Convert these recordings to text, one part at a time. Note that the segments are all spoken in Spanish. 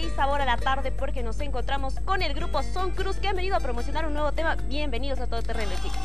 y sabor a la tarde porque nos encontramos con el grupo Son Cruz que han venido a promocionar un nuevo tema. Bienvenidos a Todo Terreno, chicos.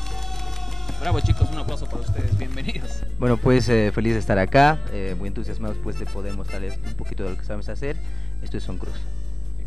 Bravo chicos, un aplauso para ustedes, bienvenidos. Bueno, pues eh, feliz de estar acá, eh, muy entusiasmados pues de poder mostrarles un poquito de lo que sabemos hacer. Esto es Son Cruz.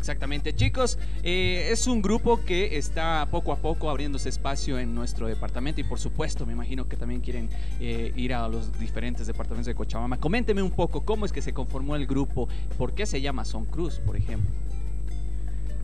Exactamente, chicos, eh, es un grupo que está poco a poco abriéndose espacio en nuestro departamento y por supuesto me imagino que también quieren eh, ir a los diferentes departamentos de Cochabamba. Coménteme un poco cómo es que se conformó el grupo, por qué se llama Son Cruz, por ejemplo.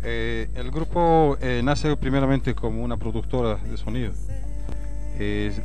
Eh, el grupo eh, nace primeramente como una productora de sonido.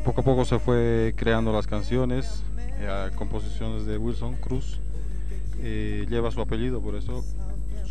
Poco a poco se fue creando las canciones, composiciones de Wilson Cruz. Lleva su apellido, por eso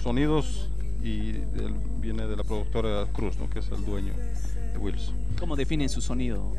sonidos y del- viene de la productora Cruz, ¿no? que es el dueño de Wilson. ¿Cómo definen su sonido?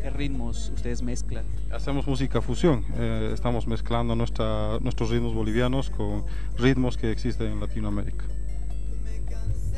¿Qué ritmos ustedes mezclan? Hacemos música fusión, eh, estamos mezclando nuestra- nuestros ritmos bolivianos con ritmos que existen en Latinoamérica.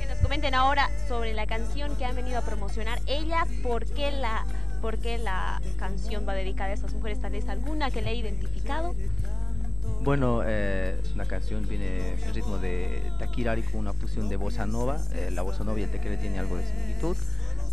Que nos comenten ahora sobre la canción que han venido a promocionar ellas, por qué la, por qué la canción va dedicada a estas mujeres, tal vez alguna que le haya identificado. Bueno, eh, es una canción, viene en ritmo de taquirari con una fusión de bossa nova. Eh, la bossa nova y el tequila tiene algo de similitud.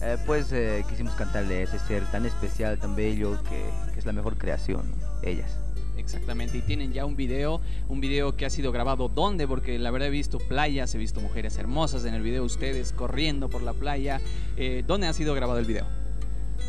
Eh, pues eh, quisimos cantarle a ese ser tan especial, tan bello, que, que es la mejor creación, ¿no? ellas. Exactamente, y tienen ya un video, un video que ha sido grabado ¿dónde? Porque la verdad he visto playas, he visto mujeres hermosas en el video, ustedes corriendo por la playa. Eh, ¿Dónde ha sido grabado el video?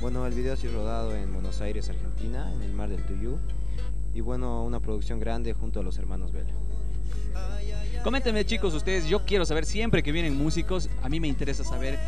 Bueno, el video ha sido rodado en Buenos Aires, Argentina, en el mar del Tuyú. Y bueno, una producción grande junto a los hermanos Vela. Coméntenme chicos, ustedes, yo quiero saber siempre que vienen músicos, a mí me interesa saber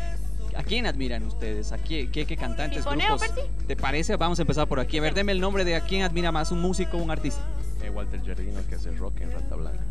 a quién admiran ustedes, a qué, qué, qué cantantes, ¿Pimponeo, grupos. ¿Te parece? Vamos a empezar por aquí. A ver, deme el nombre de a quién admira más, un músico o un artista. Eh, Walter Jardino que hace rock en Rata Blanca.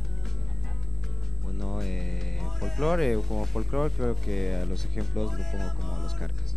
Bueno, eh, folclore, como folclore creo que a los ejemplos lo pongo como a los carcas.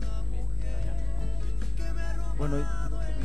Bueno,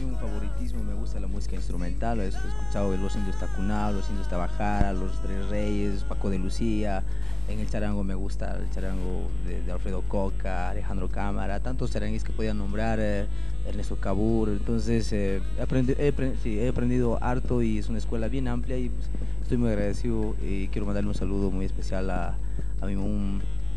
un favoritismo, me gusta la música instrumental, he escuchado los indios Tacuná, los indios Tabajara, los Tres Reyes, Paco de Lucía, en el charango me gusta el charango de, Alfredo Coca, Alejandro Cámara, tantos charanguis que podía nombrar, eh, Ernesto Cabur, entonces eh, he aprendido harto y es una escuela bien amplia y pues, estoy muy agradecido y quiero mandarle un saludo muy especial a, a mi, un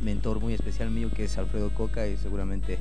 mentor muy especial mío que es Alfredo Coca y seguramente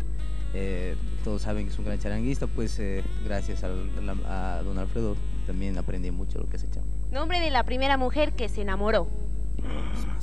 eh, todos saben que es un gran charanguista, pues eh, gracias a, a don Alfredo también aprendí mucho lo que hace Chamo. Nombre de la primera mujer que se enamoró.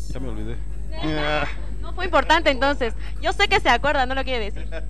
Ya me olvidé. No fue importante entonces. Yo sé que se acuerda, no lo quiere decir.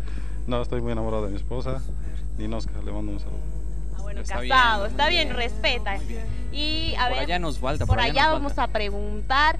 No, estoy muy enamorado de mi esposa, Ninoska, le mando un saludo. Ah, bueno, Está bien, casado, muy está bien, bien, respeta. bien. Y a por ver, allá nos falta, por por allá nos vamos falta. a preguntar,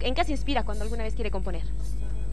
¿en qué se inspira cuando alguna vez quiere componer?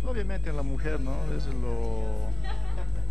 Obviamente la mujer, ¿no? Eso es lo...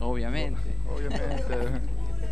Obviamente. Obviamente.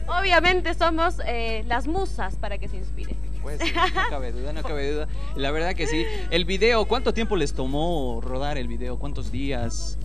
Obviamente somos eh, las musas para que se inspire. Pues sí, no cabe duda, no cabe duda. La verdad que sí. El video, ¿cuánto tiempo les tomó rodar el video? ¿Cuántos días?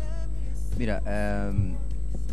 Mira, em,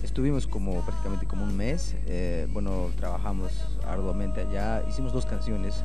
estuvimos como prácticamente como un mes, eh, bueno, trabajamos arduamente allá, hicimos dos canciones,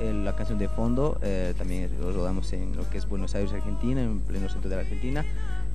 eh, la canción de fondo, eh, también lo rodamos en lo que es Buenos Aires, Argentina, en pleno centro de la Argentina,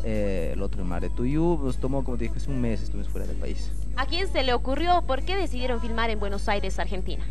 eh, el otro en Mar de Tuyú, nos tomó, como te dije, es un mes, estuvimos fuera del país. ¿A quién se le ocurrió? ¿Por qué decidieron filmar en Buenos Aires, Argentina?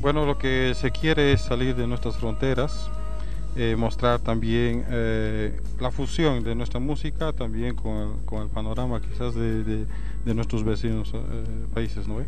Bueno, lo que se quiere es salir de nuestras fronteras, eh, mostrar también eh, la fusión de nuestra música también con el, con el panorama quizás de, de- de nuestros vecinos eh, países, ¿no? ve?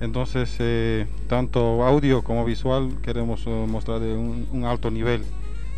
Entonces, eh, tanto audio como visual queremos eh, mostrar de un, un alto nivel.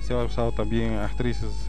Se ha usado también actrices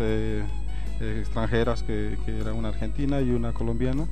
eh, extranjeras, que, que era una argentina y una colombiana,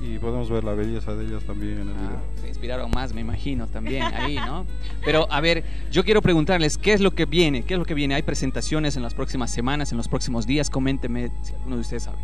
y podemos ver la belleza de ellas también en el video. Ah, se inspiraron más, me imagino, también ahí, ¿no? Pero a ver, yo quiero preguntarles, ¿qué es lo que viene? ¿Qué es lo que viene? ¿Hay presentaciones en las próximas semanas, en los próximos días? Coménteme si alguno de ustedes sabe.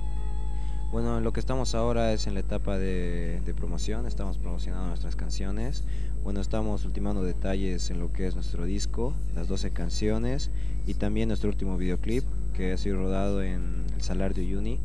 Bueno, lo que estamos ahora es en la etapa de, de promoción, estamos promocionando nuestras canciones. Bueno, estamos ultimando detalles en lo que es nuestro disco, las 12 canciones y también nuestro último videoclip que ha sido rodado en el Salar de Uyuni.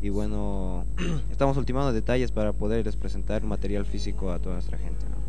Y bueno, estamos ultimando detalles para poderles presentar material físico a toda nuestra gente. ¿no?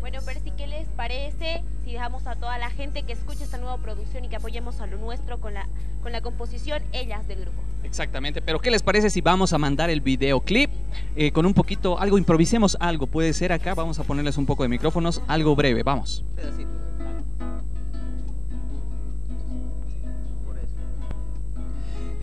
Bueno, Percy, ¿qué les parece si dejamos a toda la gente que escuche esta nueva producción y que apoyemos a lo nuestro con la, con la composición Ellas del grupo? Exactamente, pero ¿qué les parece si vamos a mandar el videoclip eh, con un poquito, algo, improvisemos algo, puede ser acá, vamos a ponerles un poco de micrófonos, algo breve, vamos.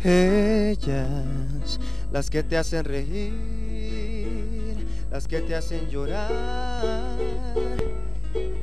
Ellas, las que te hacen reír, las que te hacen llorar,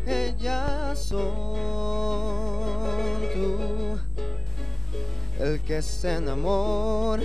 ellas son tú. El que se enamora,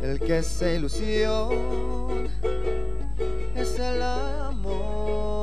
el que se ilusiona, es el amor.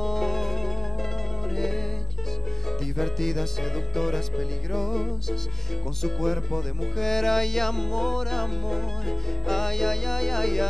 Divertidas, seductoras, peligrosas, con su cuerpo de mujer, ay amor, amor, ay, ay, ay, ay,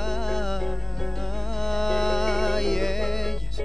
ay, ellas,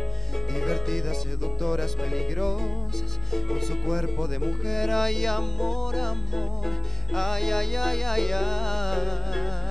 divertidas, seductoras, peligrosas, con su cuerpo de mujer, ay amor, amor, ay, ay, ay, ay, ay.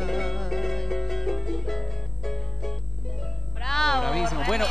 Bueno,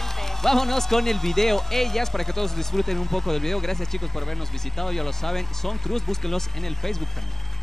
vámonos con el video Ellas para que todos disfruten un poco del video. Gracias chicos por habernos visitado, ya lo saben. Son Cruz, búsquenlos en el Facebook también.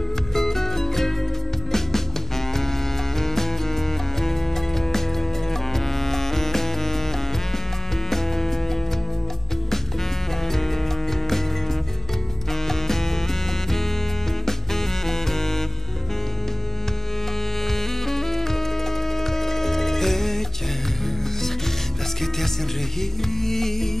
Hacen reír,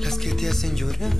las que te hacen llorar,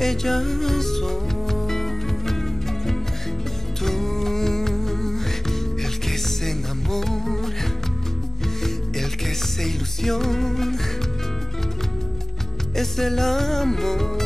ellas son tú, el que se enamora, el que se ilusiona, es el amor.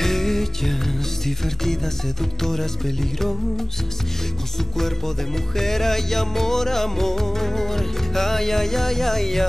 Ellas, divertidas, seductoras, peligrosas, con su cuerpo de mujer, ay amor, amor, ay, ay, ay, ay, ay.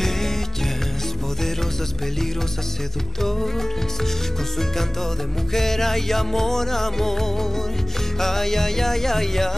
Ellas, poderosas, peligrosas, seductoras, con su encanto de mujer, ay amor, amor, ay, ay, ay, ay, ay.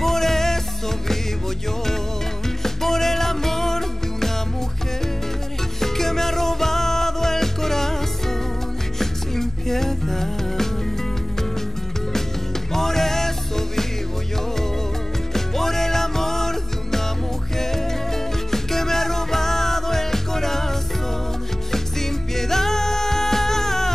Por eso vivo yo,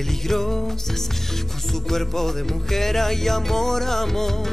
peligrosas, con su cuerpo de mujer, ay amor, amor,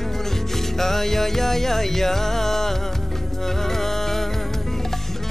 ay, ay, ay, ay, ay.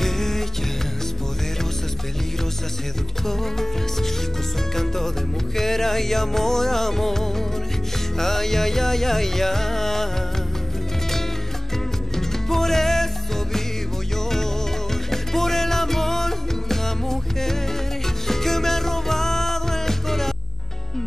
Ellas, poderosas, peligrosas, seductoras, con su encanto de mujer, ay amor, amor, ay, ay, ay, ay, ay.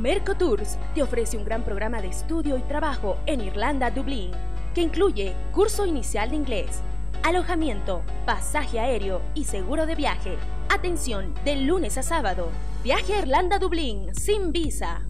Mercotours te ofrece un gran programa de estudio y trabajo en Irlanda, Dublín, que incluye curso inicial de inglés, alojamiento, pasaje aéreo y seguro de viaje. Atención, de lunes a sábado. Viaje a Irlanda, Dublín, sin visa.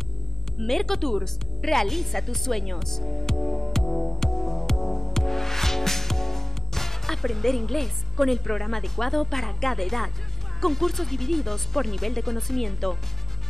Mercotours, realiza tus sueños. Aprender inglés con el programa adecuado para cada edad, con cursos divididos por nivel de conocimiento,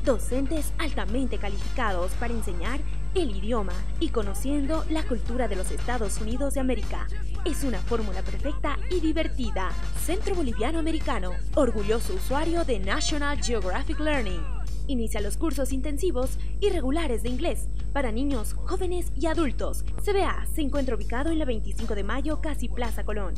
docentes altamente calificados para enseñar el idioma y conociendo la cultura de los Estados Unidos de América. Es una fórmula perfecta y divertida. Centro Boliviano Americano, orgulloso usuario de National Geographic Learning. Inicia los cursos intensivos y regulares de inglés para niños, jóvenes y adultos. CBA se encuentra ubicado en la 25 de mayo, casi Plaza Colón.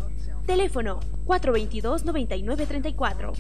Teléfono 422-9934.